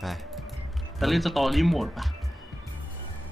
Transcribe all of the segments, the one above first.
ไปจะเล่นสตอรี่โหมดปะ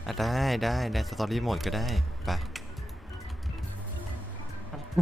อะได้ได้ได้สตอรี่โหมดก็ได้ไป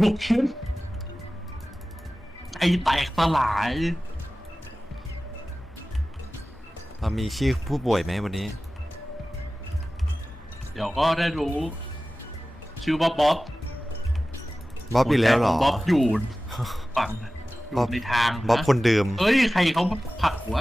ลุกขึ้นไอแตกสลายเรามีชื่อผู้ป่วยไหมวันนี้ เดี๋ยวก็ได้รู้ ชื่อว่าบ๊อบบ๊อบอีกแล้วเหรอหัใจขงบ๊อบอยู่ฝั่งอบ๊อบยู่ในทางบ๊อบคนเดิมเอ้ย ใครเขาผลักหัว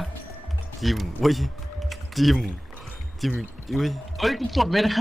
จิมอุ้ยจิมจิมอุ้ยเอ้ยกูกดไม่ได้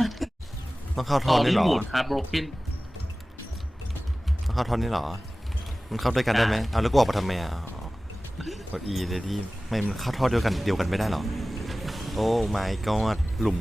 ต้องเข้าตท่ออนนนี่นี้เหรอโหมดฮาร์ดบรกเกนต้องเข้าท่อนนี่เหรอ มันเข้าด้วยกันได้ไหมเอาแล้วกูออกมาทำไมอะอ๋อกด E เลยที่ไม่มันเข้าท่อเดียวกันเดียวกันไม่ได้เหรอ โอ้ my god หลุม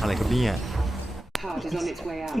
อะไรครับเนี่ย Part is on its way out.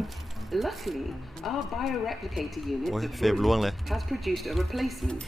Luckily, our bioreplicator unit, Ôi, the phê luôn Brew, rồi. has produced a replacement.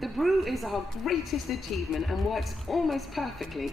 The Brew is our greatest achievement and works almost perfectly.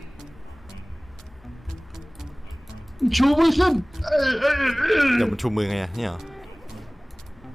ชูมือขึ้นเอ้ยเอ้ยเอ้ยเดี๋ยวมันชูมือไงอะเนี่ยเหรอ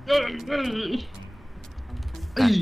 เอ้ยเอ้ยเอ้ย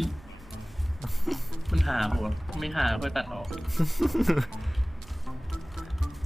มันหาหมดไม่หาเพื่อตัดออก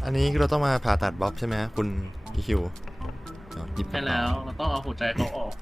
อันนี้คือเราต้องมาผ่าตัดบ๊อบใช่ไหมคุณอีคิวเอาหยิบใช่แล้วเราต้องเอาหัวใจเขาออก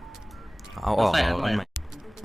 เอาออกใส่เอาอันใหม่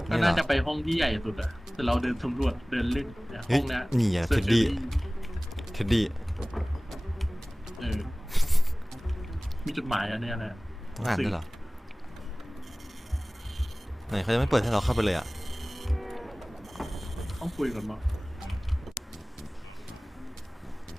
อันใหม่ก็นี่เหรน่าอจะไปห้องที่ใหญ่สุดอะ แต่เราเดินสำรวจเดินเล่นเนี่ยเฮ้ห้ยองเนี้ยนี่อะเซอเท็ร์ดเจอดี้รี่เท็ดดี้เออมีจดหมายอันเนี้ยแหละต้องอ่านด้วยเหรอไหนเขาจะไม่เปิดให้เราเข้าไปเลยอะต้องคุยก่อนมั้ง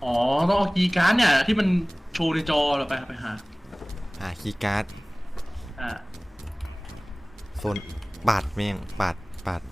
อ๋อ ต้องเอาคีย์การ์ดเนี่ย ที่มันโชว์ในจอเราไปไปหา อ่าคีย์การ์ดอ่าโซนปาดแม่งปาดปาด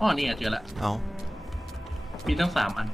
อ๋อนี่ไงเจอละเอามีตั้งสามอัน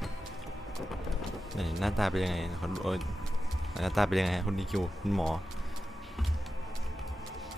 ไหนหน้าตาเป็นยังไงคนเออหน้าตาเป็นยังไงฮะคุณดีคิวคุณหมอ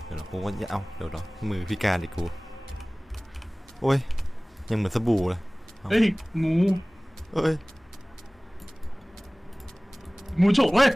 เดี๋ยวเรากูว่าจะเอาเดี๋ยวเรามือพิการดิกูโอ้ย ยังเหมือนสบู่เลยเฮ้ยงูเอ้ยงูฉกเลย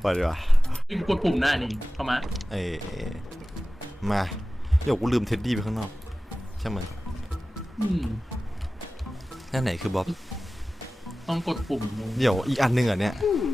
ไปดีกว่านี่ กดปุ่มหน้านี่เข้ามา เอ้ยมาเดี๋ยวกูลืมเท็ดดี้ไปข้างนอกใช่ไหมนอืมนั่นไหนคือบ๊อบ ต้องกดปุ่มลงเดี๋ยวอีกอันหนึ่งอะเนี่ย Hmm.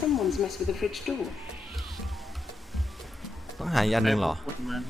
Someone's messed with the fridge door. ต้องหาอีกอันหนึ่งเหรอกดมัน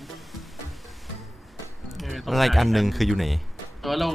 เออต้งอะไรอีกอันหนึ่งคืออยู่ไหนแต่ว่าเรา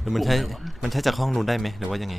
หรือมันใช้ปุ่มไหนวะมันใช้จากห้องนู้นได้ไหมหรือว่ายังไง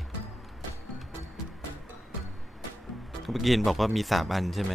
เมื่อกี้เห็นบอกว่ามีสามอันใช่ไหม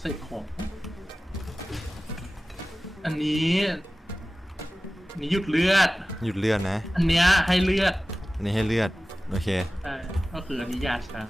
ใส่ของ อันนี้อันนี้หยุดเลือด หยุดเลือดนะ อันเนี้ยให้เลือดอันนี้ให้เลือด โอเค ใช่ก็คืออันนี้ยาชา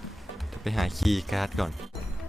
ไปหาคีย์การ์ดก่อน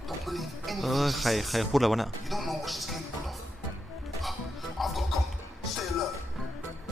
Don't believe เอ anything. อใครใครพูดแล้ววะน่ะ You don't know what she's capable of. I've got to go. Stay alert.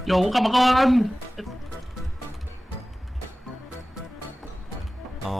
โยกรรมกรอ๋อ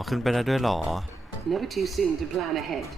ขึ้นไปได้ด้วยเหรอ Never too soon to plan ahead.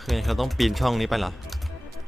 คือไงเขาต้องปีนช่องนี้ไปเหรอ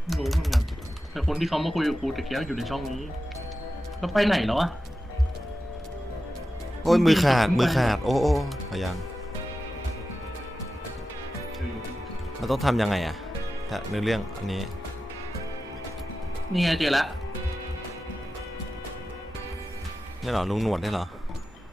ไม่รู้เหมือนกันแต่คนที่เขามาคุยกับกูตะเกียบอยู่ในช่องนี้ แล้วไปไหนแล้วอะโอ้ยมือขาดขึ้นไปมือขาด โอ้โอ้พยังเออเราต้องทำยังไงอะ ถ้าในเรื่องอันนี้ นี่ไงเจอละนี่เหรอลุงหนวดได้เหรอ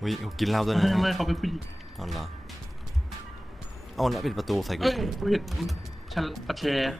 วิกินเหล้าด้วยนะไม่ไม่เขาเป็นผู้หญิงเอาเหรอเอาแล้วปิดประตูใส่กูเอ้ยกูเห็นชันปัดแชร์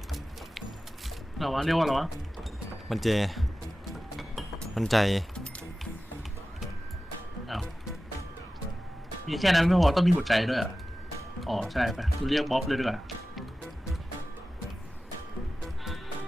เราวะเรียกว่าอะไรวะมันเจ มันใจอ้าวมีแค่นั้นไม่พอต้องมีหัวใจด้วยอะอ๋อใช่ไปกูเรียกบ๊อบเลยดีกว่า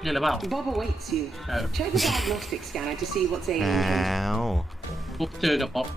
เรียกอะไรเปล่า Bob awaits you. Oh. Check the diagnostic scanner to see what's อ้ ailing him. าวปุ๊บเจอกับบ๊อบ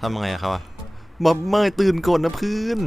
ทำยังไงอะครับอะบ๊อบไม่ตื่นก่อนนะเพื่อน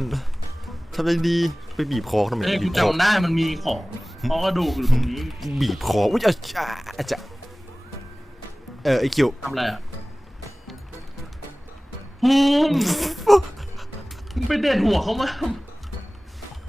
ทำอะไรดีไปบีบคอทำไมเอ้ยบีกูบคอจำได้มันมีของเพราะกระดูกอยู่ตรงนี้บีบคออุ้ยอาจาอาจจะเออไอคิวทำอะไรอะภูมิมึงไปเด็ดหัวเขามา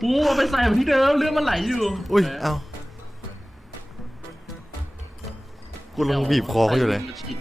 ภูมิเอาไปใส่ไว้ที่เดิมเลือดมันไหลอยู่อุ้ยเเอา กูลงบีบคอเขาอยู่เลยมาฉีด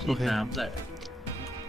ฉีโอดเค น้ำใส่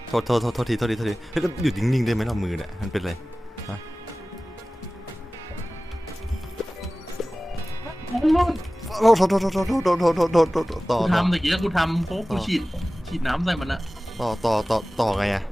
โทษโทษโทษโทษทีโทษทีโทษทีเฮ้ยแล้วอยู่นิ่งๆได้ไหมเรามือเนี่ยมันเป็นไรฮะโทษโทษโทษโทษโทษโทษโทษโทษโทษโทษต่อกูต่อทำตะกี้กูทำเพราะกูต่อฉีดฉีดน้ำใส่มันอะต่อต่อต่อต่อไงอะ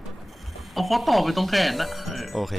เอาข้อต่อไปตรงแขนนะเออโอเค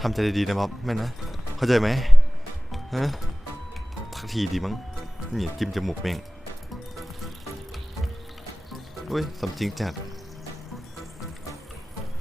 ทำใจดีๆนะบ๊อบไม่นะ เข้าใจไหมฮะทักทีดีมั้งนี่จิ้มจมูกเม่ง อุ้ยสมจริงจัด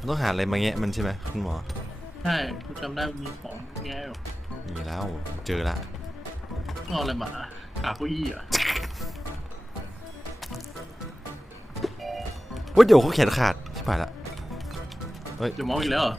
ต้องหาอะไรมาแงะมันใช่ไหมคุณหมอ ใช่กูจำได้มีของแง่อยู่มีแล้วเจอละเอาอะไรมาขาเก้าอี้เหรอะเฮ้ยเดี๋ยวเขาแขนขาดชิบหายละเดี๋ยวมองอีกแล้วเหรอ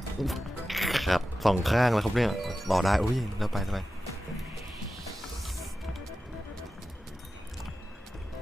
ขาดสองข้างแล้วครับเนี่ยต่อได้อุ้ยเราไปเราไป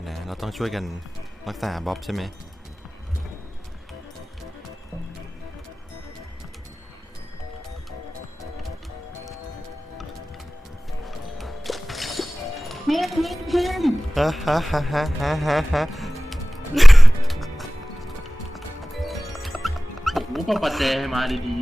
นะเราต้องช่วยกัน รักษาบ๊อบใช่ไหมเนี่ยเนี่ยเนี่ยฮ่าฮ่าฮ่าฮ่าฮ่าฮ่าฮ่าโอ้โหปะปัดแจให้มาดี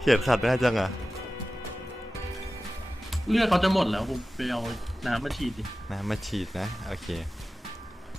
เขียนขาดได้จังอะๆ เลือดเขาจะหมดแล้วผมไปเอาน้ำมาฉีดดินะมาฉีดนะ โอเค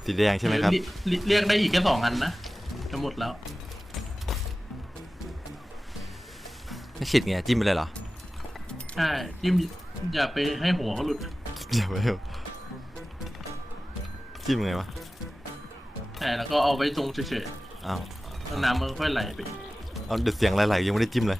สีแดงใช่ไหมครับเยเรียเรียกได้อีกแค่สองอันนะจะหมดแล้ว ไม่ฉีดไงจิ้มไปเลยเหรอใช่จิ้มอย่าไปให้หัวเขาหลุดเดี๋ยวไม่เอาจิ้มไงวะใช่แล้วก็เอาไว้ตรงเฉยอ้าวๆแล้วน้ำมันค่อยไหลไปอีกเอาเดือดเสียงไหลๆยังไม่ได้จิ้มเลย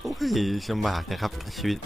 โอ้ยลำบากนะครับชีวิต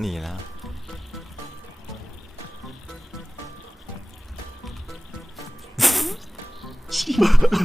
หนีแ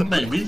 ไหนไม่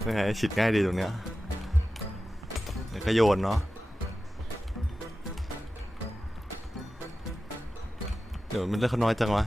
ไม่ไงฉีดง่ายดีตรงเนี้ยเดี๋ยวก็โยนเนาะเดี๋ยวมันเลือกเขาน้อยจังวะ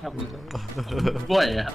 ทำบ่อยอะ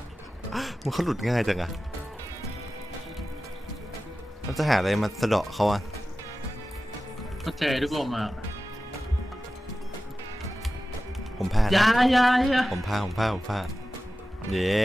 มันเขาหลุดง่ายจังอะเราจะหาอะไรมาสะเดาะเขาอะก็แจทุกคนมา ผมพลาดอยาอยาอยาผมพลาดผมพลาดผมพลาดเย้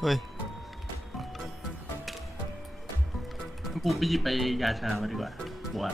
เฮ้ยภูมิไปหยิบไปยาชามาดีกว่าหัว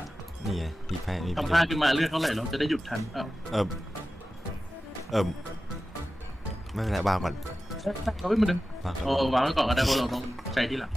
นี่ไงมีแพ้มีทำพลาดขึ้นมาเลือดเท่าไหร่เราจะได้หยุดทันเอ้าเออเออไม่เป็นไรวางก่อนเขาไม่เหมือนเดิมวางก่อนเออวางไว้ก่อนก็ได้เพราะเราต้องใช้ที่หลัง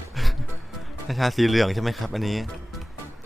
ถ้าชาสีเหลืองใช่ไหมครับ อันนี้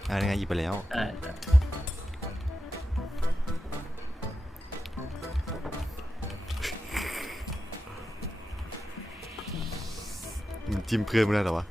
อันนี้ไงหยิบไปแล้วใช่ จิ้มเพื่อนไม่ได้เหรอวะ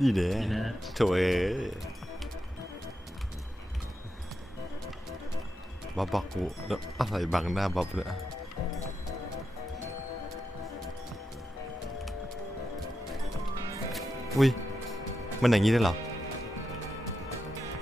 นี่เด้นี่นะโถเอ้ยบ๊อบบอกกูแล้วอะไรบังหน้าบ๊อบเลยอุ้ย มันอย่างนี้ได้เหรอ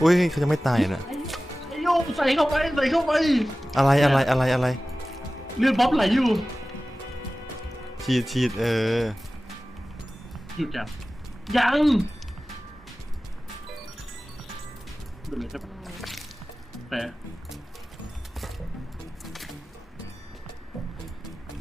อุ้ยเขาจะไม่ตายอะนะไอ้โยใส่เข้าไปใส่เข้าไป อะไรอะไรอะไรอะไร เลือดบ๊อบไหลอยู่ ฉีดฉีดเออ หยุดยังยังดูเลยครับแปล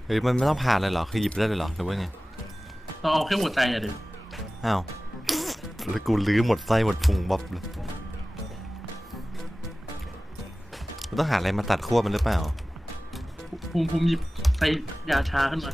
เฮ้ยมันไม่ต้องผ่านเลยเหรอคือหยิบได้เลยเหรอหรือว่าไงต้องเอาแค่หัวใจอะเดี๋ยวอ้าวแล้วกูลื้อหมดไส้หมดพุงบ๊อบเลยเราต้องหาอะไรมาตัดขั้วมันหรือเปล่าภูมิภูมิหยิบใส่ยาชาขึ้นมา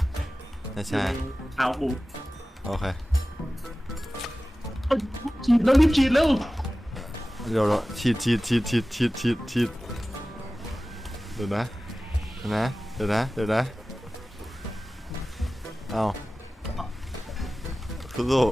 ใช่ใช่เท้ากูโอเคเอ้ย ฉีดแล้วรีบฉีดแล้วเดี๋ยวเราฉีดฉีดฉีดฉีดฉีดฉีดฉีดเดี๋ยวนะเดี๋ยวนะเดี๋ยวนะเดี๋ยวนะเอาสู้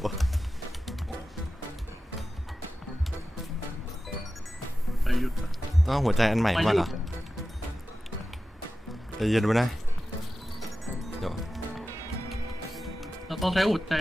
ไปหยุดๆต้องหัวใจอันใหม่ไปมาหเหรยุอดใจเย็นไว้นะเดี๋ยวเราต้องใช้หัวใจ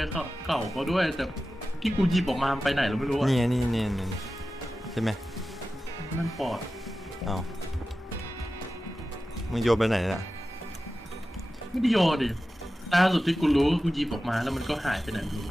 เก่าเขาด้วยแต่ ที่กูหยิบออกมาไปไหนเราไม่รู้อะนี่ไนี่นี่นี่นี่ใช่ไหมนั่นปอดเอามึงโยนไปไหนน่ะไม่ได้โยนดิล่าสุดที่กูรู้กูหยิบออกมาแล้วมันก็หายไปไหนไม่รู้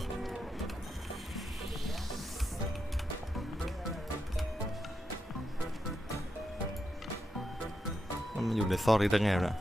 มันอยู่ในซอกนี้ได้ไงวะเนี่ย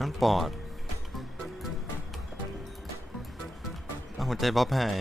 นั่นปอด หัวใจบ๊อบหาย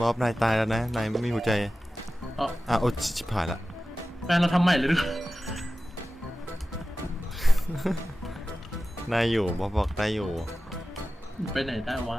บ๊อบนายตายแล้วนะ นายไม่มีหัวใจเอ๋ออะโอ้ชิชิบหายละแฟนเราทำใหม่เลยด้วยนายอยู่บ๊อบบอกได้อยู่ไปไหนได้วะ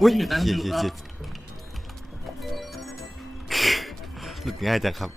อุ้ยอยู่นั่นเฉียอยู่เฉียเฉีย หลุดง่ายจังครับ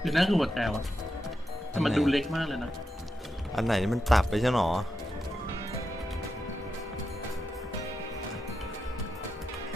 คือนั่นคือหัวใจวะแต่มันดูเล็กมากเลยนะ อันไหนนี่มันตับไปใช่หรอ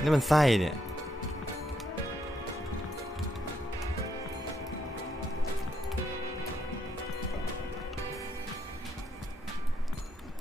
นี่มันไส้เนี่ย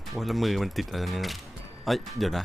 โอ้ยแล้วมือมันติดอะไรตรงนี้นะเอ้ย เดี๋ยวนะ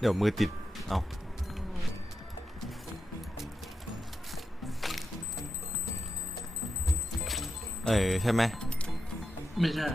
เดี๋ยวมือติด เอา เออใช่ไหมไม่ใช่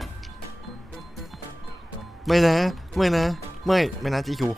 ไม่นะ ไม่นะ ไม่ไม่นะจีคิว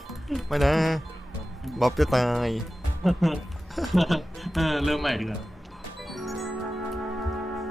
ไม่นะบ๊อบจะตายเออเริ่มใหม่ดีกว่า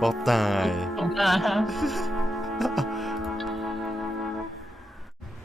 บ๊อบตายขอบคุณนะ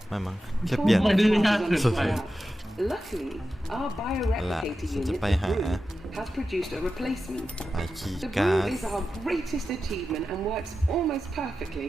ไม่มั้งแค่เปลี่ยน ไม่ได้ยากเกินไป Luckily, our Là, bioreplicator sẽ unit, bay the hả? Brew, has produced a replacement. ไปคีย์ The การ์ Brew ด is our greatest achievement and works almost perfectly.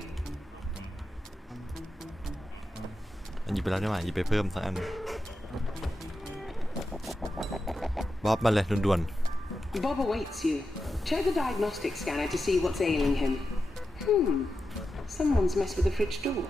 อันหยิบไปแล้วนี่หว่าหยิบไปเพิ่มสักอัน บ๊อบมาเลยด่วน Bob awaits you. Check the diagnostic scanner to see what's ailing him. Hmm. Someone's messed with the fridge door.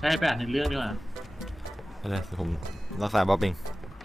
ใช่ไปอ่านในเรื่องดีกว่าๆไปเลยผมรักษาบ๊อบเอง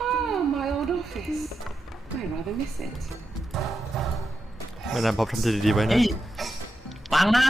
Ah, my old office. I rather miss it. ไม่นานบ๊อบทำใจดีๆไว้นะเฮ้ยฟังนะ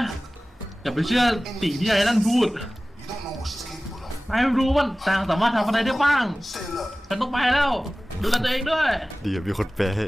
อย่าไปเชื่อสิ่งที่ไอ้นั่นพูด You don't know what she's capable of. นายรู้ว่าจางสามารถทำอะไรได้บ้าง Say, look, ฉันต้องไปแล้ว ดูแลตัวเองด้วยดีอะมีคนแปลให้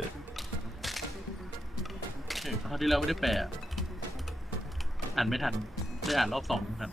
เฮ้ยคราวที่แล้วไม่ได้แปลอะอ่านไม่ทันได้อ่านรอบสองทัน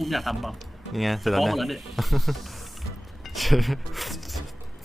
ภูมิอยากทำเปล่านี่ไงเสร็จพแล้วร้อมเนี่หมดแล้วยเนี่ย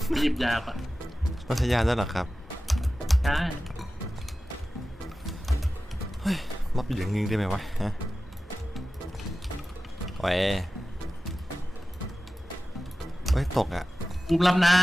ไปหยิบยาก่อนต้องใช้ยาด้วยเหรอครับใช่บ๊อบอยู่อย่างงๆได้ไหมวะฮะโอ้ยเฮ้ยตกอะภูมิลำนะ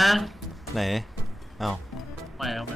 ไหนเอาไม่เอาไป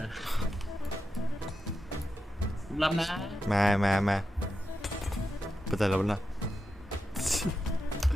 ภูมิลำนะมามามาไปใจแล้วนะ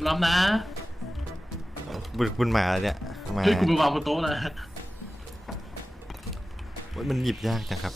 ภูมิลำนะบุญบุญหมาเลยเนี่ยมาช่วยกูไปวางบนโต๊ะนะโอ๊ยมันหยิบยากจังครับ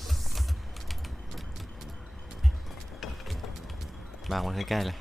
วางไว้ใกล้ๆเลย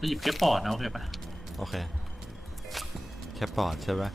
จะหยิบแค่ปอดนะโอเคปะโอเค แค่ปอดใช่ปะ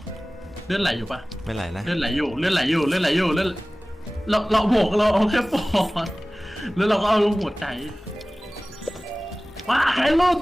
เลือดไหลอยู่ปะไม่ไหลนะ เลือดไหลอยู่ เลือดไหลอยู่ เลือดไหลอยู่ เลือด เราเราบอกเราเอาแค่ปอดแล้วเราก็เอาลงหัวใจว้าใครลุ่น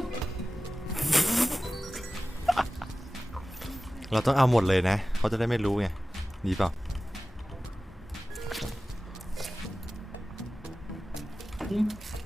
เราต้องเอาหมดเลยนะ เขาจะได้ไม่รู้ไงดีเปล่า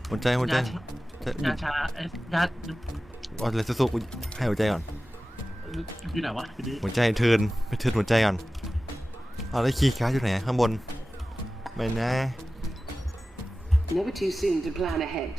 หัวใจหัวใจยาชาจะยาชาเอ้ยยาเอาอะไรสู้ๆอุ๊ยให้หัวใจก่อนอยู่ไหนวะอยู่ดีหัวใจเทิร์นไปเทิร์นหัวใจก่อนเอาแล้วคีย์การ์ดอยู่ไหนข้างบน ไม่นะ Never too soon to plan ahead.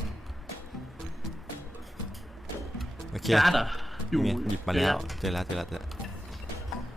โอเคยาเหรออยู่นี่ไงหยิบมาแล้วเจอแล้วเจอแล้วเจอแล้ว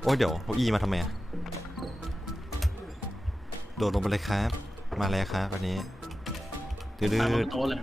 โอ้ยเดี๋ยวเขาอีมาทำไมอะโดดลงไปเลยครับ มาแล้วครับอันนี้ดื้ตามบอนโต๊ะเลย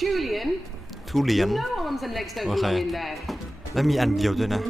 Julian, ๆทุเรียน no arms and legs don't Okay. belong in there. แล้วมีอันเดียวด้วยนะ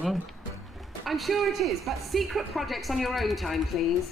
เออ I'm sure it is, but secret projects on your own time, please.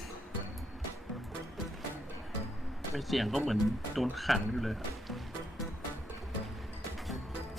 ไปเสียงก็เหมือนโดนขังอยู่เลยอะ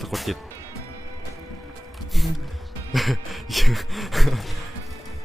สะกดจิต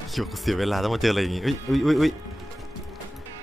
เขียวกูเสียเวลาต้องมาเจออะไรอย่างงี้อุ้ยอุ้ยอุ้ยอุ้ย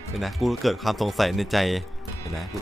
เดี๋ยวนะกูเกิดความสงสัยในใจเดี๋ยวนะกู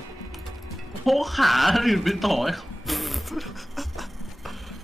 โอ้ขาอื่นเป็นต่อให้เขา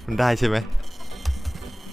มันได้ใช่ไหม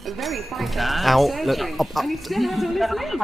A very fine Ah. Ow, surgery, look, up, up. and he still has all his limbs.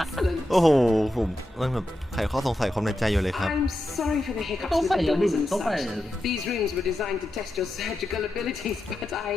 Excellent. โอ้โหผมเริ่มแบบ ไขข้อสงสัยความในใจอยู่เลยครับ I'm sorry for the hiccups ต้อง with ใส่ the อย่าง doors อื่น and ต้องใส่ such. These rooms were designed to test your surgical abilities, but I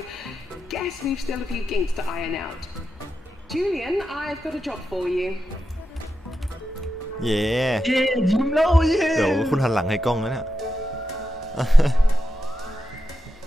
guess we've still a few kinks to iron out. Julian, I've got a job for you. เย่เย้ยิ้มแล้วเย้เดี๋ยวคุณหันหลังให้กล้องนะเนี่ย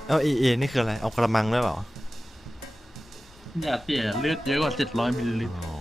เอาเอเอนี่คืออะไร เอากระมังด้วยเหรออย่าเสียเลือดเยอะกว่า 700มิลลิลิตร อ๋อ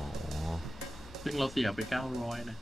ซึ่งเราเสียไป 900 นะ